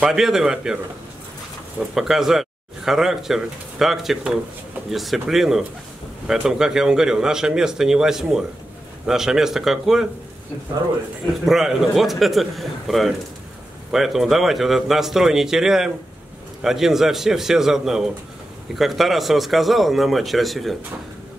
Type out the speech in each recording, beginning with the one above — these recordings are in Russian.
Победы, во-первых. Вот показали характер, тактику, дисциплину. Поэтому, как я вам говорил, наше место не восьмое. Наше место какое? Второе. Правильно, вот это правильно. Поэтому давайте вот этот настрой не теряем. Один за всех, все за одного. И как Тарасова сказала на матче России,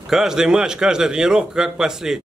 каждый матч, каждая тренировка как последний.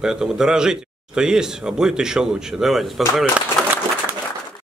Поэтому дорожите, что есть, а будет еще лучше. Давайте, поздравляю.